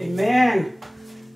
Amen.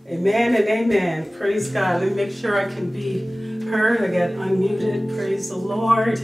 Amen and amen. Praise God. Let me make sure I can be heard. I got unmuted. Praise the Lord.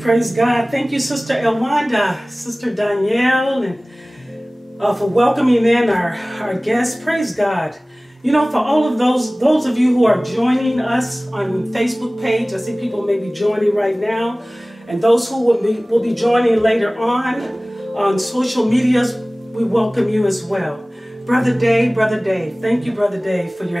Praise God. Thank you, Sister Elwanda, Sister Danielle, and uh, for welcoming in our, our guests. Praise God. You know, for all of those those of you who are joining us on Facebook page, I see people may be joining right now, and those who will be will be joining later on on social medias, we welcome you as well. Brother Dave, Brother Dave, thank you, Brother Dave, for your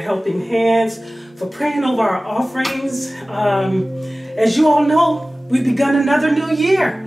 helping hands, for praying over our offerings. Um, as you all know, we've begun another new year.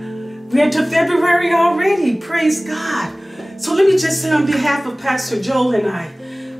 We're into February already. Praise God. So let me just say on behalf of Pastor Joel and I,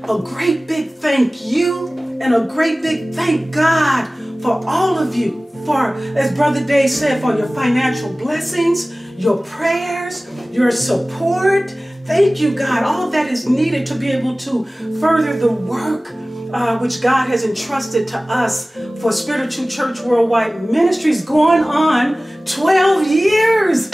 a great big thank you and a great big thank God for all of you. For, as Brother Dave said, for your financial blessings, your prayers, your support. Thank you, God. All that is needed to be able to further the work uh, which God has entrusted to us for Spiritual Church Worldwide Ministries going on 12 years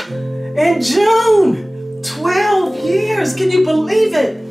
in June. 12 years. Can you believe it?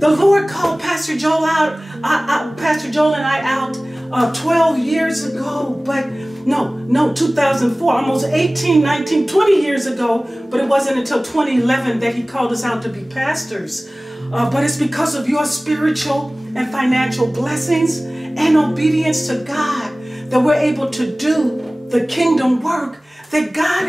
The Lord called Pastor Joel out, uh, uh, Pastor Joel and I out uh, 12 years ago, but no, no, 2004, almost 18, 19, 20 years ago, but it wasn't until 2011 that he called us out to be pastors. Uh, but it's because of your spiritual and financial blessings and obedience to God that we're able to do the kingdom work that God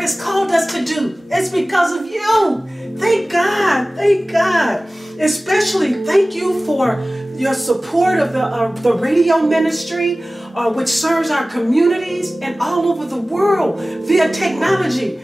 has called us to do. It's because of you. Thank God. Thank God. Especially thank you for your support of the, uh, the radio ministry, uh, which serves our communities and all over the world via technology.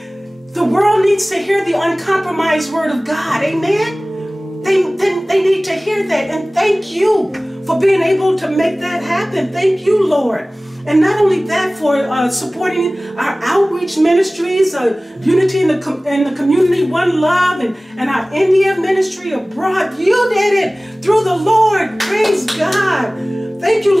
The world needs to hear the uncompromised word of God. Amen? They, they, they need to hear that. And thank you for being able to make that happen. Thank you, Lord. And not only that, for uh, supporting our outreach ministries, uh, Unity in the, com- in the Community, One Love, and, and our India ministry abroad. You did it through the Lord. Praise God. Thank you,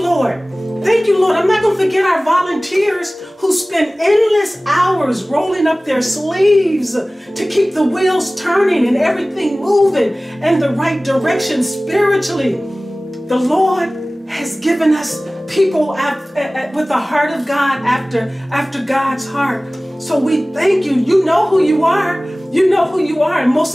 Lord. Thank you, Lord. I'm not going to forget our volunteers who spend endless hours rolling up their sleeves to keep the wheels turning and everything moving in the right direction spiritually. The Lord has given us people with the heart of God after, after God's heart. So we thank you. You know who you are. You know who you are. And most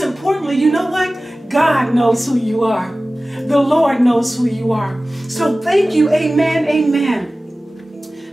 importantly, you know what? God knows who you are. The Lord knows who you are. So thank you. Amen. Amen.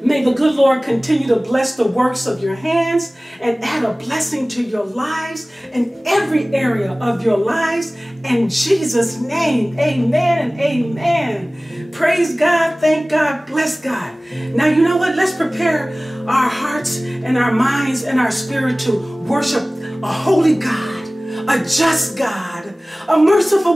May the good Lord continue to bless the works of your hands and add a blessing to your lives in every area of your lives. In Jesus' name, amen and amen. Praise God, thank God, bless God. Now, you know what? Let's prepare our hearts and our minds and our spirit to worship a holy God, a just God, a merciful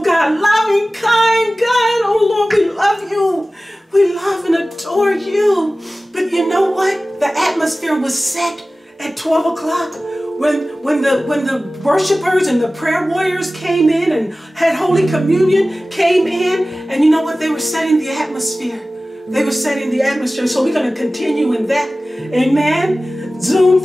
God, loving, kind God. Oh Lord, we love you. We love and adore you. But you know what? The atmosphere was set at 12 o'clock when when the when the worshipers and the prayer warriors came in and had holy communion came in and you know what they were setting the atmosphere they were setting the atmosphere so we're going to continue in that amen zoom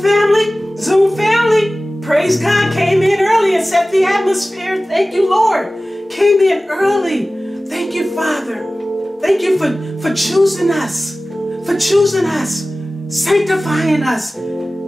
family zoom family praise god came in early and set the atmosphere thank you lord came in early thank you father thank you for for choosing us for choosing us sanctifying us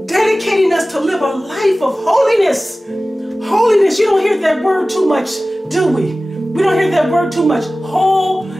dedicating us to live a life of holiness. Holiness, you don't hear that word too much, do we? We don't hear that word too much. Holiness.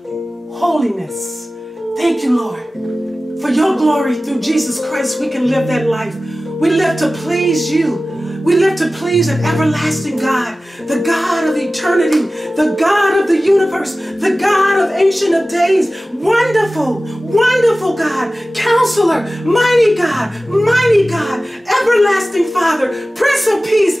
Holiness. Thank you, Lord. For your glory through Jesus Christ, we can live that life. We live to please you. We live to please an everlasting God, the God of eternity, the God of the universe, the God of ancient of days. Wonderful, wonderful God, counselor, mighty God, mighty God, everlasting Father, Prince of Peace.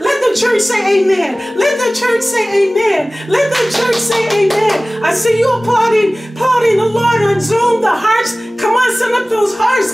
Let the church say amen. Let the church say amen. Let the church say amen. I see you applauding, applauding the Lord on Zoom, the hearts. Come on, send up those hearts.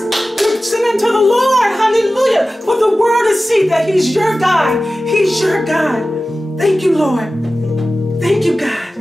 Send them to the Lord. Hallelujah. For the world to see that He's your God. He's your God. Thank you, Lord. Thank you, God.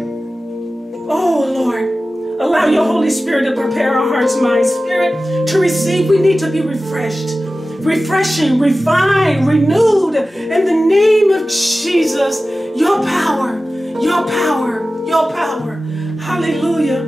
Oh, Lord. Allow your Holy Spirit to prepare our hearts, minds, spirit to receive. We need to be refreshed refreshing, refined, renewed in the name of Jesus. Your power, your power, your power. Hallelujah.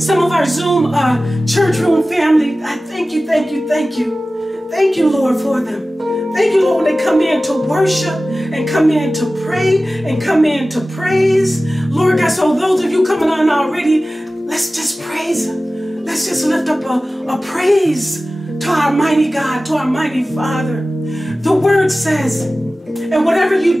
Some of our Zoom uh, church room family, I thank you, thank you, thank you. Thank you, Lord, for them. Thank you, Lord, when they come in to worship and come in to pray and come in to praise. Lord God, so those of you coming on already, let's just praise Him. Let's just lift up a, a praise to our mighty God, to our mighty Father. The word says, and whatever you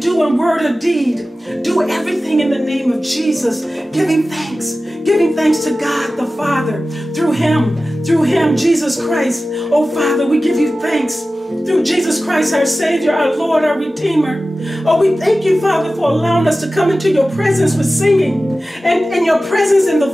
do in word or deed, do everything in the name of Jesus, giving thanks, giving thanks to God the Father through Him, through Him, Jesus Christ. Oh Father, we give you thanks through Jesus Christ, our Savior, our Lord, our Redeemer. Oh, we thank you, Father, for allowing us to come into your presence with singing. And, and your presence in the,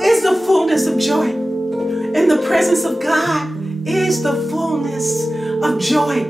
is the fullness of joy. In the presence of God is the fullness of joy.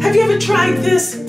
Have you ever tried this?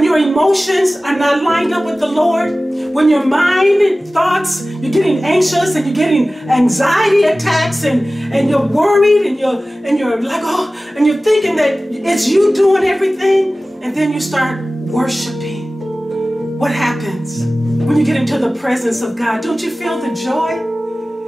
When your emotions are not lined up with the Lord, when your mind and thoughts, you're getting anxious and you're getting anxiety attacks and, and you're worried and you're and you're like, oh, and you're thinking that it's you doing everything, and then you start worshiping. What happens when you get into the presence of God? Don't you feel the joy?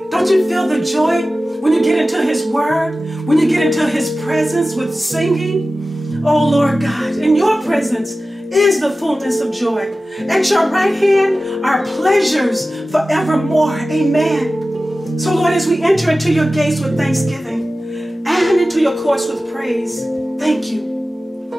Don't you feel the joy when you get into His Word? When you get into His presence with singing? Oh Lord God, in your presence is the fullness of joy. At your right hand are pleasures forevermore. Amen. So, Lord, as we enter into your gates with thanksgiving and into your courts with praise, thank you.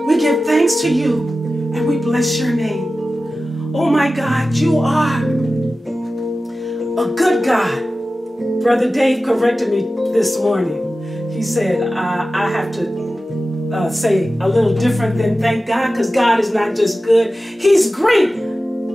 We give thanks to you and we bless your name. Oh my God, you are a good God. Brother Dave corrected me this morning. He said, I, I have to uh, say a little different than thank God because God is not just good, He's great.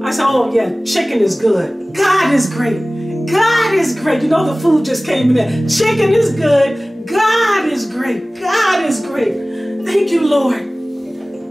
I said, oh yeah, chicken is good. God is great. God is great. You know the food just came in there. Chicken is good. God is great. God is great. Thank you, Lord.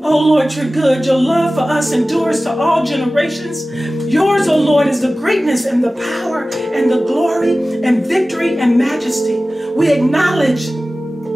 Oh Lord, you're good. Your love for us endures to all generations. Yours, oh Lord, is the greatness and the power and the glory and victory and majesty. We acknowledge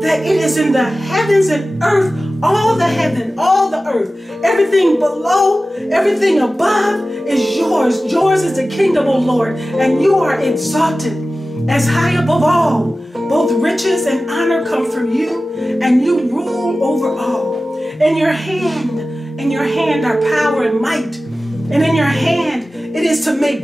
that it is in the heavens and earth, all the heaven, all the earth, everything below, everything above is yours. Yours is the kingdom, O Lord, and you are exalted as high above all. Both riches and honor come from you, and you rule over all. In your hand, in your hand are power and might, and in your hand it is to make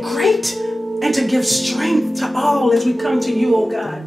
great and to give strength to all as we come to you, O God.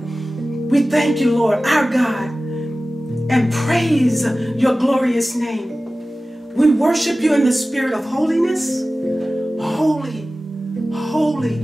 We thank you, Lord, our God, and praise your glorious name. We worship you in the spirit of holiness. Holy, holy,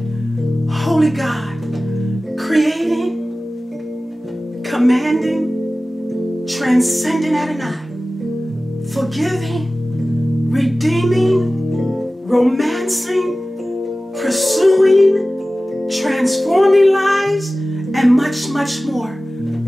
holy God, creating, commanding, transcending Adonai, forgiving, redeeming, romancing, pursuing, transforming lives and much, much more.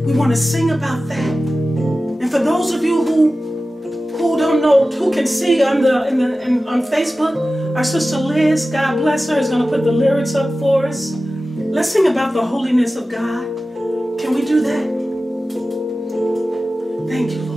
We want to sing about that. And for those of you who who don't know, who can see on the, in the in, on Facebook, our sister Liz, God bless her, is going to put the lyrics up for us. Let's sing about the holiness of God. Can we do that? Thank you,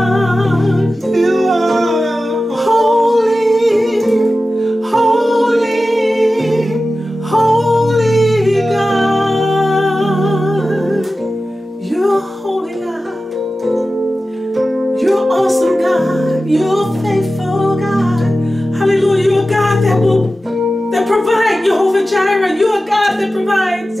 provides.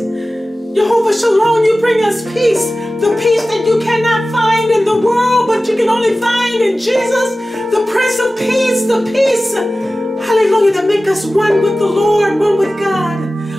Jehovah Shalom, you bring us peace. The peace that you cannot find in the world, but you can only find in Jesus, the Prince of Peace, the peace. Hallelujah, that make us one with the Lord, one with God.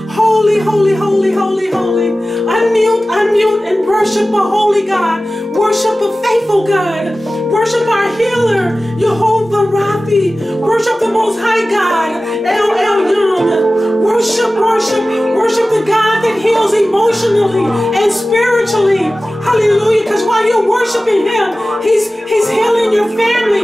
Holy, holy, holy, holy, holy. Unmute, unmute, and worship a holy God. Worship a faithful God. Worship our healer, Jehovah Rapha. Worship the Most High God, El Elyon. Worship, worship, worship the God that heals emotionally and spiritually. Hallelujah. Because while you're worshiping Him, He's He's healing your family.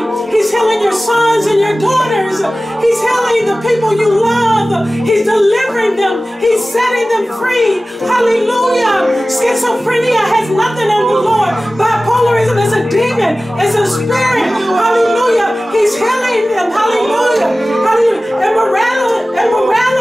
He's healing your sons and your daughters. He's healing the people you love. He's delivering them. He's setting them free. Hallelujah. Schizophrenia has nothing on the Lord. Bipolarism is a demon. It's a spirit. Hallelujah. He's healing them. Hallelujah. Hallelujah. And morality,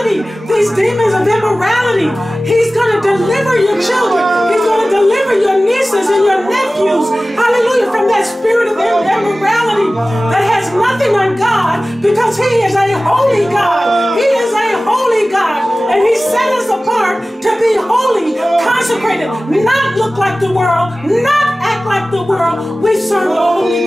these demons of immorality. He's going to deliver your children. He's going to deliver your nieces and your nephews. Hallelujah. From that spirit of immorality that has nothing on God because He is a holy God. He is a holy God. And He set us apart to be holy, consecrated, not look like the world, not act like the world. We serve the holy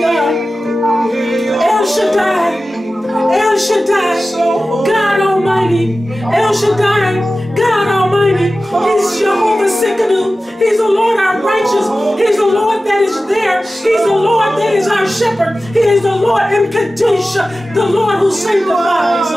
God. El Shaddai. El Shaddai. God Almighty, El Shaddai, God Almighty. He's Jehovah Tsidkenu. He's the Lord our righteous. He's the Lord that is there. He's the Lord that is our shepherd. He is the Lord in Kadesh, the Lord who sanctifies.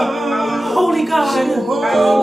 Holy God,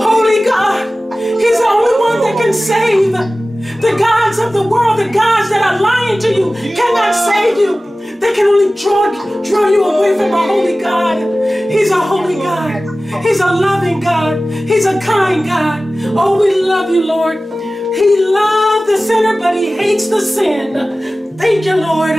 holy God. He's the only one that can save. The gods of the world, the gods that are lying to you, cannot save you. They can only draw, draw you away from a holy God. He's a holy God. He's a loving God. He's a kind God. Oh, we love you, Lord. He loved the sinner, but he hates the sin. Thank you, Lord.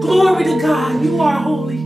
Glory to God. You are holy.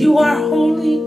You are holy.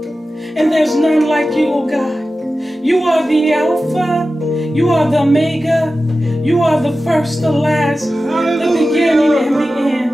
And there's none like you, oh God. You are the Alpha. You are the Omega. You are the first, the last, the beginning, and the end.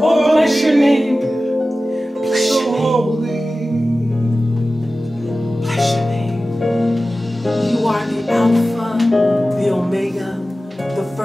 Oh, bless your name.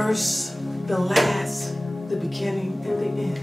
First, the last, the beginning, and the end.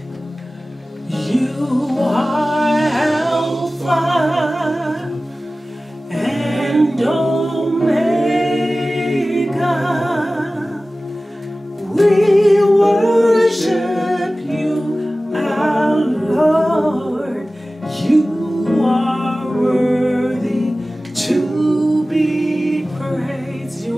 You are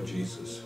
Lord Jesus.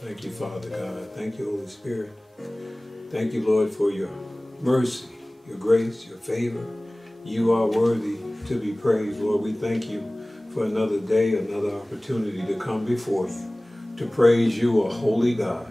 Thank you, Father God. Thank you, Holy Spirit. Thank you, Lord, for your mercy, your grace, your favor. You are worthy to be praised, Lord. We thank you for another day, another opportunity to come before you, to praise you, a holy God.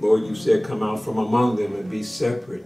Lord, you said, come out from among them and be separate.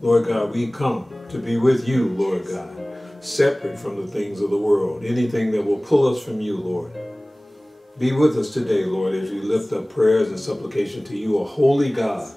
Lord God, we come to be with you, Lord God, separate from the things of the world, anything that will pull us from you, Lord. Be with us today, Lord, as we lift up prayers and supplication to you, a holy God,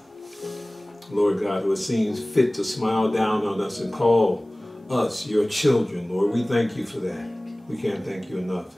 Lord God, who seems fit to smile down on us and call us your children, Lord. We thank you for that. We can't thank you enough.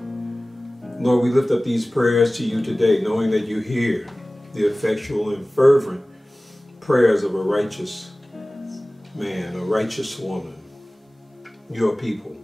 Lord, we lift up these prayers to you today, knowing that you hear the effectual and fervent prayers of a righteous man, a righteous woman, your people.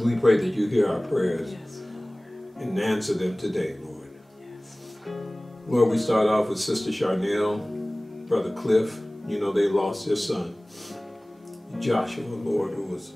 We pray that you hear our prayers Yes, and answer them today, Lord. yes. Lord, we start off with Sister Charnel, Brother Cliff. You know, they lost their son, Joshua, Lord, who was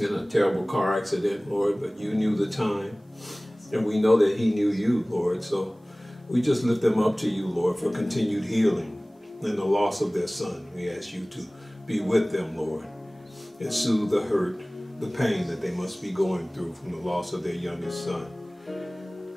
in a terrible car accident, Lord, but you knew the time. And we know that he knew you, Lord. So we just lift them up to you, Lord, for continued healing in the loss of their son. We ask you to be with them, Lord, and soothe the hurt, the pain that they must be going through from the loss of their youngest son.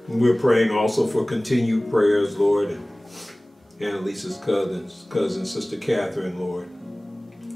We're praying also for continued prayers, Lord, and AnnaLisa's cousins, cousin, Sister Catherine, Lord.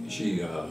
She, uh,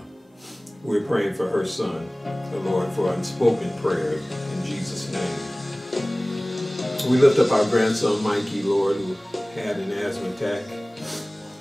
we're praying for her son, the Lord, for unspoken prayers in Jesus' name. We lift up our grandson Mikey, Lord, who had an asthma attack,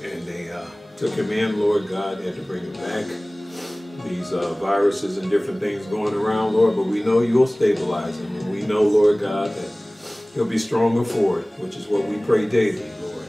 and they uh, took him in, Lord God. They had to bring him back. These uh, viruses and different things going around, Lord, but we know you'll stabilize him, and we know, Lord God, that he'll be stronger for it, which is what we pray daily, Lord.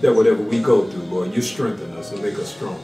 That whatever we go through, Lord, you strengthen us and make us stronger.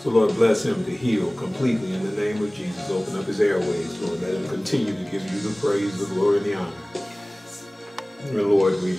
So, Lord, bless him to heal completely in the name of Jesus. Open up his airways, Lord. Let him continue to give you the praise, the glory, and the honor. And Lord, we,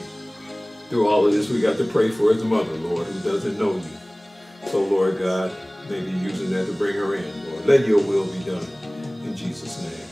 through all of this, we got to pray for his mother, Lord, who doesn't know you. So, Lord God, maybe using that to bring her in, Lord. Let your will be done in Jesus' name.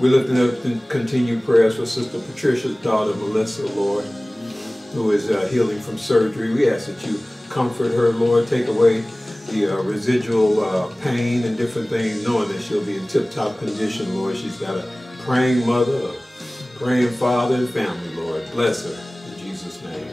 We're lifting up the continued prayers for Sister Patricia's daughter, Melissa, Lord, who is uh, healing from surgery. We ask that you comfort her, Lord. Take away the uh, residual uh, pain and different things, knowing that she'll be in tip-top condition, Lord. She's got a praying mother, a praying father and family, Lord. Bless her in Jesus' name.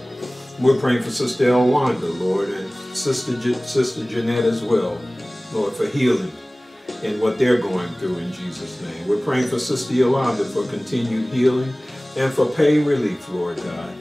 We're praying for Sister Elwanda, Lord, and Sister Je- Sister Jeanette as well, Lord, for healing and what they're going through in Jesus' name. We're praying for Sister Yolanda for continued healing and for pain relief, Lord God.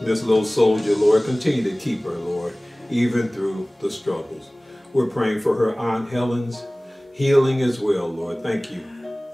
This little soldier, Lord, continue to keep her, Lord, even through the struggles. We're praying for her Aunt Helen's healing as well, Lord. Thank you,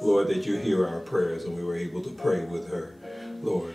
Lord, that you hear our prayers and we were able to pray with her, Lord,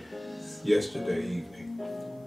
yesterday evening.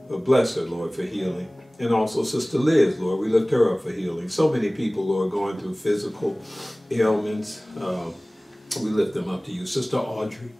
But bless her, Lord, for healing. And also Sister Liz, Lord, we lift her up for healing. So many people, Lord, going through physical ailments. Uh, we lift them up to you. Sister Audrey,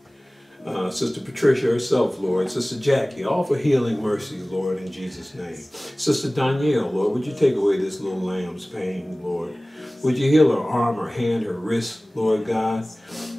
uh, Sister Patricia herself, Lord, Sister Jackie, all for healing mercy, Lord, in Jesus' name. Sister Danielle, Lord, would you take away this little lamb's pain, Lord? Would you heal her arm, her hand, her wrist, Lord God?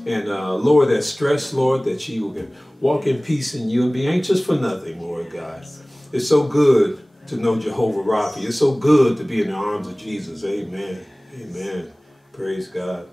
And uh, lower that stress, Lord, that she will walk in peace in you and be anxious for nothing, Lord God. It's so good to know Jehovah Rapha. It's so good to be in the arms of Jesus. Amen. Amen. Praise God.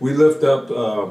We lift up uh,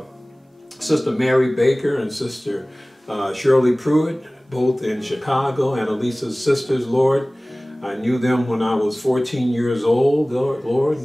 Sister Mary Baker and Sister uh, Shirley Pruitt, both in Chicago, and Elisa's sisters, Lord. I knew them when I was 14 years old, Lord. Lord.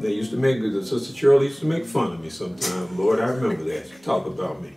They used to make, Sister Shirley used to make fun of me sometimes. Lord, I remember that. Talk about me.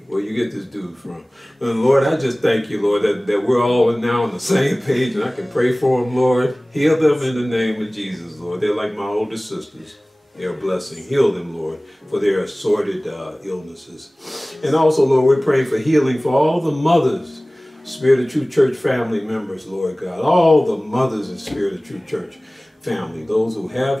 Where you get this dude from? And Lord, I just thank you, Lord, that, that we're all now on the same page and I can pray for them, Lord. Heal them in the name of Jesus, Lord. They're like my older sisters. They're a blessing. Heal them, Lord, for their assorted uh, illnesses. And also, Lord, we're praying for healing for all the mothers, Spirit of Truth Church family members, Lord God. All the mothers in Spirit of Truth Church family, those who have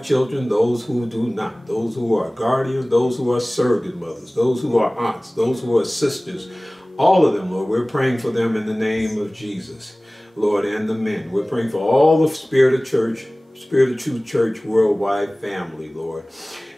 children, those who do not, those who are guardians, those who are surrogate mothers, those who are aunts, those who are sisters, all of them, Lord, we're praying for them in the name of Jesus, Lord, and the men. We're praying for all the Spirit of Church, Spirit of Truth Church worldwide family, Lord.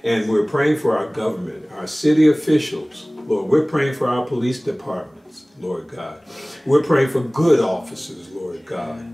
And we're praying for our government, our city officials, Lord. We're praying for our police departments, Lord God. We're praying for good officers, Lord God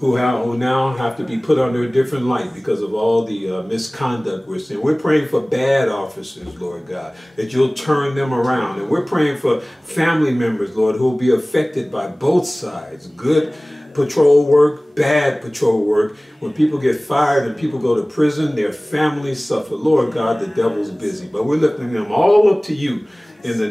who, have, who now have to be put under a different light because of all the uh, misconduct we're seeing. We're praying for bad officers, Lord God, that you'll turn them around. And we're praying for family members, Lord, who will be affected by both sides. Good patrol work, bad patrol work. When people get fired and people go to prison, their families suffer. Lord God, the devil's busy. But we're lifting them all up to you in the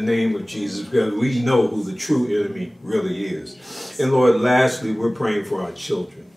name of Jesus because we know who the true enemy really is. And Lord, lastly, we're praying for our children.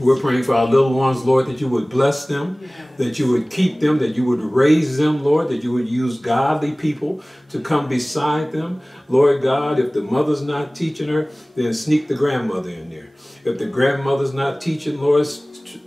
We're praying for our little ones, Lord, that you would bless them, that you would keep them, that you would raise them, Lord, that you would use godly people to come beside them. Lord God, if the mother's not teaching her, then sneak the grandmother in there. If the grandmother's not teaching, Lord,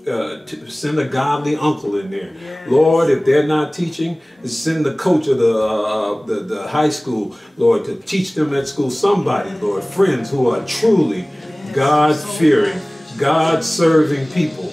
uh, send a godly uncle in there. Yes. Lord, if they're not teaching, send the coach of the, uh, the, the high school, Lord, to teach them at school. Somebody, Lord, friends who are truly yes. God-fearing God serving people,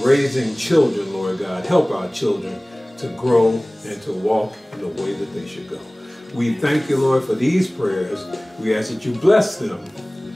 raising children, Lord God. Help our children to grow and to walk in the way that they should go. We thank you, Lord, for these prayers. We ask that you bless them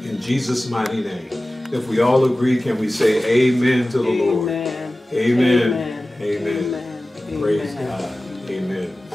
in Jesus' mighty name. If we all agree, can we say amen to the. Lord? Amen. Amen. amen. amen. Praise God. Amen.